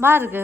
बार्ग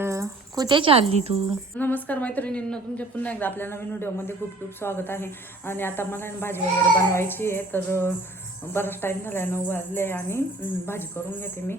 कुठे चालली तू? नमस्कार मैत्रिणींना तुमच्या पुन्हा एकदा आपल्या नवीन व्हिडिओमध्ये खूप खूप स्वागत आहे. आणि आता मला भाजी वगैरे बनवायची आहे तर बराच टाईम झाला आहे नऊ वाजले आणि भाजी करून घेते मी.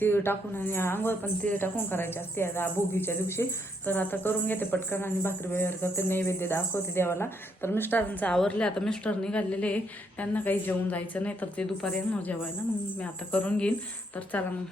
तीळ टाकून आणि आंघोळ पण तीळ टाकून करायची असते आता भोगीच्या दिवशी. तर आता करून घेते पटकन आणि भाकरी वगैरे करते नैवेद्य दाखवते देवाला. तर मिस्टरांचं आवरले आता मिस्टर निघालेले आहे. त्यांना काही जेवून जायचं नाही तर ते दुपारी येणार जेवायला मग मी आता करून घेईन. तर चला मग.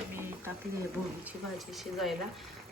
मी टाकली आहे भोगीची भाजी शिजायला.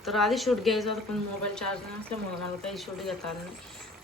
तर आधी शूट घ्यायचा होता पण मोबाईल चार्ज नसल्यामुळे मला काही शूट घेता आलं नाही.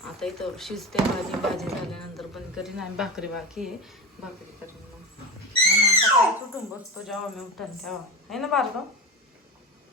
आता इथं शिजते भाजी भाजी झाल्यानंतर पण करीन आणि भाकरी बाकी आहे. भाकरी करीन मग. हा सकाळी बसतो जेव्हा मी उठन तेव्हा. आहे ना बारगाव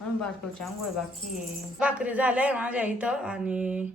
म्हणून बारगावची आंघोळ बाकी आहे. भाकरी झाल्या माझ्या इथं आणि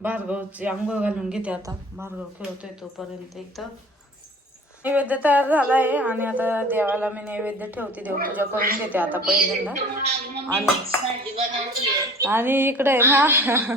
बारगावची आंघोळ घालून घेते आता. बारगाव खेळतोय तोपर्यंत इथं. नैवेद्य तयार झाला आहे आणि आता देवाला मी नैवेद्य ठेवते देवपूजा करून घेते आता पहिल्यांदा. आणि आणि इकडे आहे ना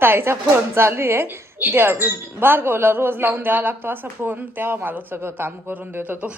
ताईचा फोन चालू आहे. देव भार्गवला रोज लावून द्यावा लागतो असा फोन तेव्हा मला सगळं काम करून देतो तो.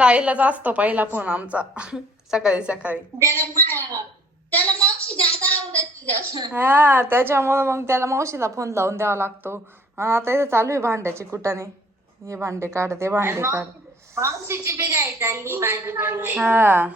ताईलाच असतो पहिला फोन आमचा सकाळी सकाळी. हा त्याच्यामुळे मग त्याला मावशीला फोन लावून द्यावा लागतो. आणि आता इथे चालू आहे भांड्याची कुटाने. हे भांडे काढ ते भांडे काढ. हा.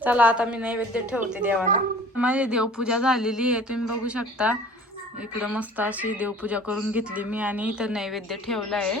चला आता मी नैवेद्य ठेवते देवाला. माझी देवपूजा झालेली आहे तुम्ही बघू शकता. इकडं मस्त अशी देवपूजा करून घेतली मी आणि इथं नैवेद्य ठेवला आहे.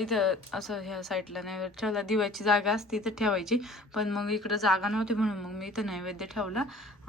इथं असं ह्या साईडला नैवेद्य ठेवला दिव्याची जागा असते इथं ठेवायची. पण मग इकडं जागा नव्हती म्हणून मग मी इथं नैवेद्य ठेवला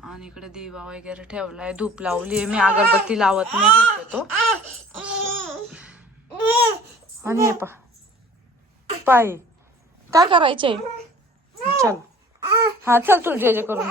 आणि इकडे दिवा वगैरे ठेवला आहे धूप लावली आहे. मी अगरबत्ती लावत नाही तो आणि हे पा पाय. काय करायचंय चल. हा चल तू जे जे करून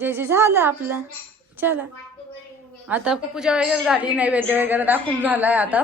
जे जे झालं आपलं. चला. आता पूजा वगैरे झाली नैवेद्य वगैरे दाखवून झालाय आता.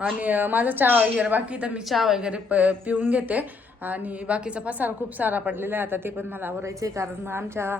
आणि माझा चहा वगैरे बाकी तर मी चहा वगैरे प- पिऊन घेते. आणि बाकीचा पसारा खूप सारा पडलेला आहे आता ते पण मला आवरायचे कारण मग आमच्या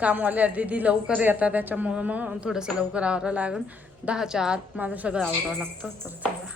कामवाल्या दिदी लवकर येतात त्याच्यामुळं मग थोडंसं लवकर आवरावं लागेल. दहाच्या आत माझं सगळं आवरावं लागतं तर चला.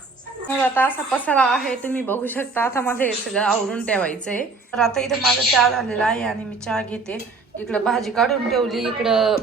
मग आता असा पसारा आहे तुम्ही बघू शकता. आता माझं हे सगळं आवरून ठेवायचं आहे तर आता इथं माझा चहा झालेला आहे आणि मी चहा घेते. इकडं भाजी काढून ठेवली इकडं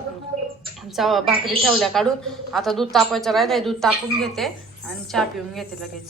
चव भाकरी ठेवल्या काढून. आता दूध तापायचं राहिलंय दूध तापून घेते आणि चहा पिऊन घेते लगेच.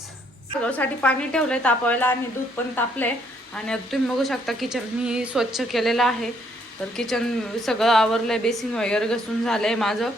सगळ्यासाठी पाणी ठेवलंय तापवायला आणि दूध पण तापलंय. आणि आता तुम्ही बघू शकता किचन मी स्वच्छ केलेलं आहे. तर किचन सगळं आवरलंय बेसिन वगैरे घसून झालंय माझं.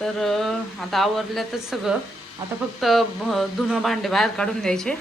तर आता आता आवरल्यातच सगळं. आता फक्त भ- धुणं भांडे बाहेर काढून द्यायचे.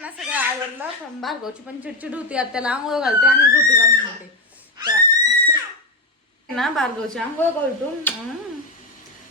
ना सगळं आवडलं पण भार्गवची पण चिडचिड होती आता त्याला आंघोळ घालते आणि झोपी घालून घेते ना भार्गवची आंघोळ घालतो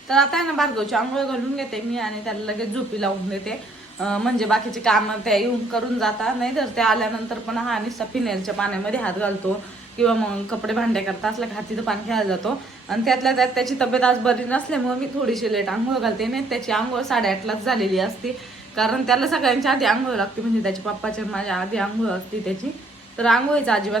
तर आता आहे ना भार्गवची आंघोळ घालून घेते मी आणि त्याला लगेच झोपी लावून देते. म्हणजे बाकीची कामं त्या येऊन करून जाता नाही तर ते आल्यानंतर पण हा नुसता फिनेलच्या पाण्यामध्ये हात घालतो किंवा मग कपडे भांडे करता असल्या हातीचं पाणी खेळायला जातो. आणि त्यातल्या त्यात त्याची तब्येत आज बरी नसल्यामुळे मी थोडीशी लेट आंघोळ घालते. नाही त्याची आंघोळ साडेआठलाच झालेली असते. कारण त्याला सगळ्यांच्या आधी आंघोळ लागते. म्हणजे त्याच्या पप्पाच्या माझ्या आधी आंघोळ असते त्याची. तर आंघोळीचा अजिबात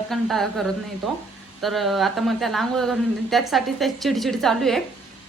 कंटाळा करत नाही तो. तर आता मग त्याला आंघोळ घालून त्याचसाठी त्याची चिडचिड चालू आहे.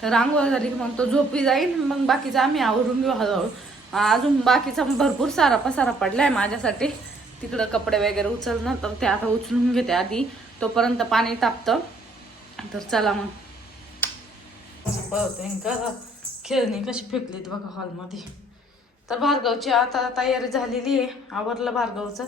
तर आंघोळ झाली की मग तो झोपी जाईल मग बाकीचं आम्ही आवरून घेऊ हळूहळू. अजून बाकीचा भरपूर सारा पसारा पडलाय माझ्यासाठी. तिकडं कपडे वगैरे उचलणं तर ते आता उचलून घेते आधी. तोपर्यंत पाणी तापतं. तर चला मग. पळतोय का खेळणी कशी फेकलीत बघा हॉलमध्ये. तर भार्गवची आता तयारी झालेली आहे. आवरलं भार्गवचं.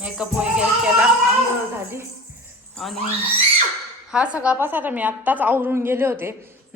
मेकअप वगैरे केला आंघोळ झाली. आणि हा सगळा पसारा मी आत्ताच आवरून गेले होते.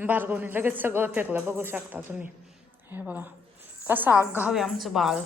भार्गवने लगेच सगळं फेकलं. बघू शकता तुम्ही. हे बघा. कसा आगाव आहे आमचं बाळ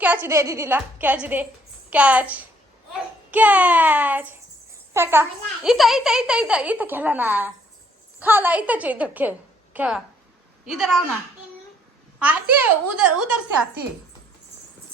कॅच दे दीदीला कॅच दे? कॅच कॅच फेका। इथं इथं इथं इथं इथं खेळा ना। खाला इथंच इथं खेळ खेळा इधर आओ ना। आती है, उधर उधर से आती है।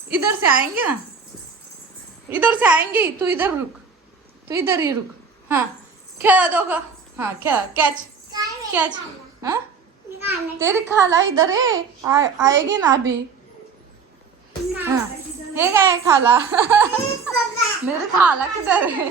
इधर से आएँगे ना। इधर से आएँगे, तू इधर रुक। तू इधर ही रुक। हाँ खेला दोगा। हाँ खेला। कैच कैच हाँ? तेरी खाला इधर है आ, आएगी ना अभी। हाँ हे काय आहे खाला। मेरे खाला किधर है?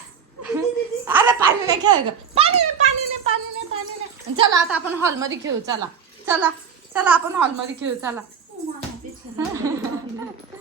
अरे पाणी नाही खेळ पाणी पाणी नाही पाणी नाही पाणी नाही चला आता आपण हॉलमध्ये खेळू चला। चला चला आपण हॉलमध्ये खेळू चला।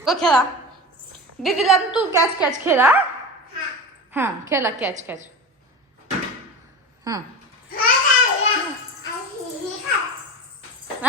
go खेळा दीदीला तू कॅच कॅच खेळा हा खेळा कॅच कॅच हा.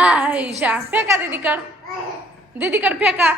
आयशा फेका दीदीकड. दीदीकड फेका.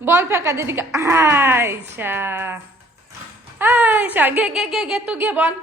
बॉल फेका दीदीकड आयशा आयशा घे घे घे घे तू घे बॉल.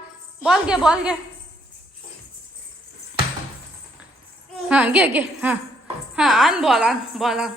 बॉल घे बॉल घे. हां घे घे हां. हां आण बॉल आण बॉल आण.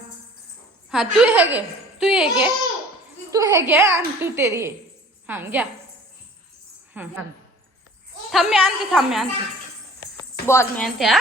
हां तू हे घे तू हे घे. तू हे घे आणि तू तेरी ये हां घ्या. हां. थांब आणते थांब आणते बॉल मी आणते हा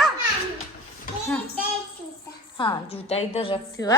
हाँ? जूता इधर रखती हूँ?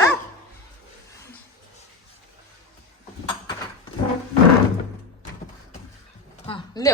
हाँ? ले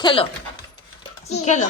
खेलो। खेलो।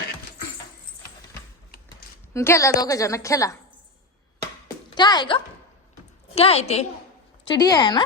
खेला दोघ जण खेला। क्या आएगा? क्या आहे ते चिडिया है ना?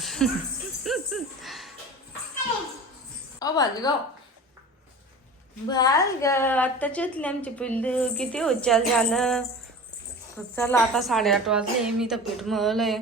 ओ बालगाव बाल ग आता येतली आमची पिल्लू. किती उच्चार झालं. चला आता साडेआठ वाजले. मी तर पीठ मळलंय.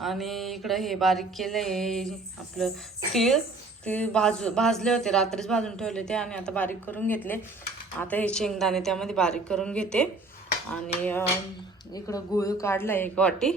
आणि इकडं हे बारीक केलंय. आपलं तीळ. तीळ भाज भाजले होते. रात्रीच भाजून ठेवले ते आणि आता बारीक करून घेतले. आता हे शेंगदाणे त्यामध्ये बारीक करून घेते. आणि इकडं गुळ काढला एक वाटी.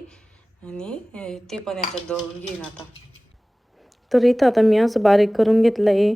आणि ते पण याच्यात दळून घेईन आता. तर इथं आता मी असं बारीक करून घेतलं आहे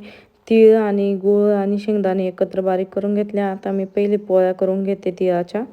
तीळ आणि गूळ आणि शेंगदाणे एकत्र बारीक करून घेतले आता मी पहिले पोळ्या करून घेते तिळाच्या.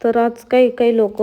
तर आज काही काही लोक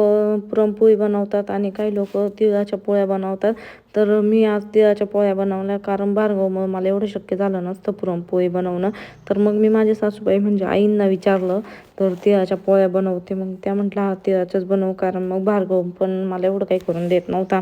पुरणपोळी बनवतात आणि काही लोक तिळाच्या पोळ्या बनवतात. तर मी आज तिळाच्या पोळ्या बनवल्या कारण भार्गवमुळे मला एवढं शक्य झालं नसतं पुरणपोळी बनवणं. तर मग मी माझ्या सासूबाई म्हणजे आईंना विचारलं तर तिळाच्या पोळ्या बनवते. मग त्या म्हटलं हा तिळाच्याच बनवू कारण मग भार्गव पण मला एवढं काही करून देत नव्हता.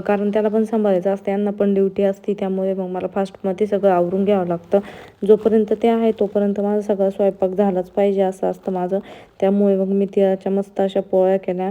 कारण त्याला पण सांभाळायचं असतं यांना पण ड्युटी असते त्यामुळे मग मला फास्टमध्ये सगळं आवरून घ्यावं लागतं. जोपर्यंत ते आहे तोपर्यंत माझा सगळा स्वयंपाक झालाच पाहिजे असं असतं माझं. त्यामुळे मग मी तिळाच्या मस्त अशा पोळ्या केल्या.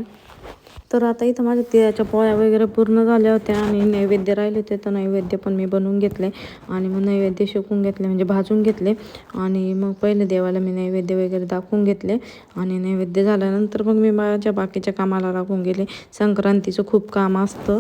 तर आता इथं माझ्या तिळाच्या पोळ्या वगैरे पूर्ण झाल्या होत्या आणि नैवेद्य राहिले होते. तर नैवेद्य पण मी बनवून घेतले आणि मग नैवेद्य शेकून घेतले म्हणजे भाजून घेतले. आणि मग पहिले देवाला मी नैवेद्य वगैरे दाखवून घेतले. आणि नैवेद्य झाल्यानंतर मग मी माझ्या बाकीच्या कामाला लागून गेले. संक्रांतीचं खूप काम असतं.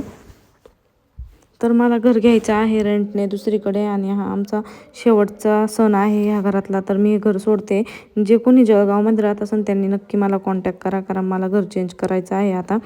तर मला घर घ्यायचं आहे रेंटने दुसरीकडे आणि हा आमचा शेवटचा सण आहे ह्या घरातला तर मी हे घर सोडते. जे कोणी जळगावमध्ये राहत असेल त्यांनी नक्की मला कॉन्टॅक्ट करा कारण मला घर चेंज करायचं आहे आता.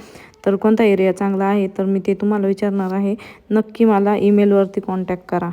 तर कोणता एरिया चांगला आहे तर मी ते तुम्हाला विचारणार आहे. नक्की मला ईमेलवरती कॉन्टॅक्ट करा.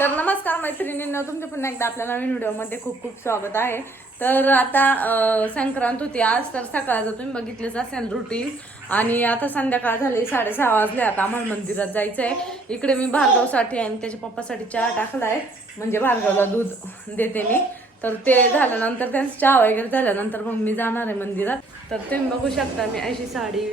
तर नमस्कार मैत्रिणींना तुमचे पुन्हा एकदा आपल्या नवीन व्हिडिओमध्ये खूप खूप स्वागत आहे. तर आता संक्रांत होती आज तर सकाळचं तुम्ही बघितलंच असेल रुटीन आणि आता संध्याकाळ झाली साडेसहा वाजले आता आम्हाला मंदिरात जायचं आहे इकडे मी भार्गवसाठी आणि त्याच्या पप्पासाठी चहा टाकला आहे म्हणजे भार्गवला दूध देते मी. तर ते झाल्यानंतर त्यांचं चहा वगैरे झाल्यानंतर मग मी जाणार आहे मंदिरात. तर तुम्ही बघू शकता मी अशी साडी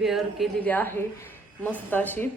वेअर केलेली आहे मस्त अशी.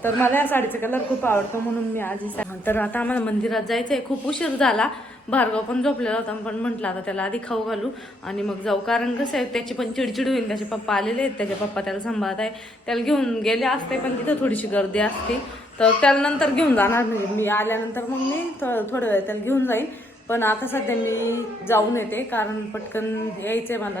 तर मला या साडीचा कलर खूप आवडतो म्हणून मी आधी सांग तर आता आम्हाला मंदिरात जायचं आहे खूप उशीर झाला. भार्गव पण झोपलेला होता पण म्हटलं आता त्याला आधी खाऊ घालू. आणि मग जाऊ. कारण कसं आहे त्याची पण चिडचिड होईल. त्याचे पप्पा आलेले आहेत. त्याचे पप्पा त्याला सांभाळत आहे. त्याला घेऊन गेले असते पण तिथं थोडीशी गर्दी असते. तर त्याला नंतर घेऊन जाणार नाही. मी आल्यानंतर मग मी थोडं थोड्या वेळ त्याला घेऊन जाईन. पण आता सध्या मी जाऊन येते. कारण पटकन यायचं आहे मला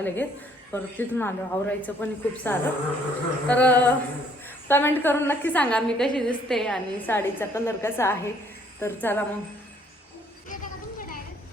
लगेच. परत तिथून आलो. आवरायचं पण खूप सारं. तर कमेंट करून नक्की सांगा मी कशी दिसते आणि साडीचा कलर कसा आहे. तर चला मग.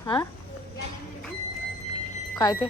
हा? काय ते?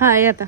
हा येता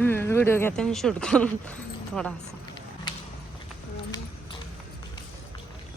व्हिडिओ घेते मी शूट करून. थोडासा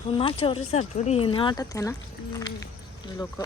मागच्या वर्षी सरपडी येणे वाटत आहे ना? लोक.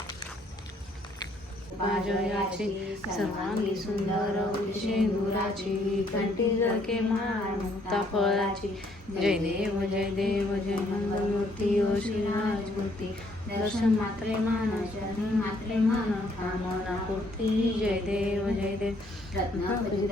पाजयाची सर्वांगी सुंदर शेंदुराची कंठी जके माता फळाची. जय देव जय देव जय मंगलमूर्ती ओ श्रीनाथमूर्ती दर्शन मात्रे मान चरणी मात्रे मान कामना पूर्ती. जय देव जय देव. रत्नाकृत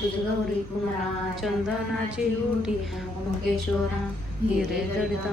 तुझ गौरी कुमारा चंदनाची ओटी मुकेश्वरा हिरे जडित.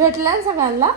भेटला ना सगळ्यांना?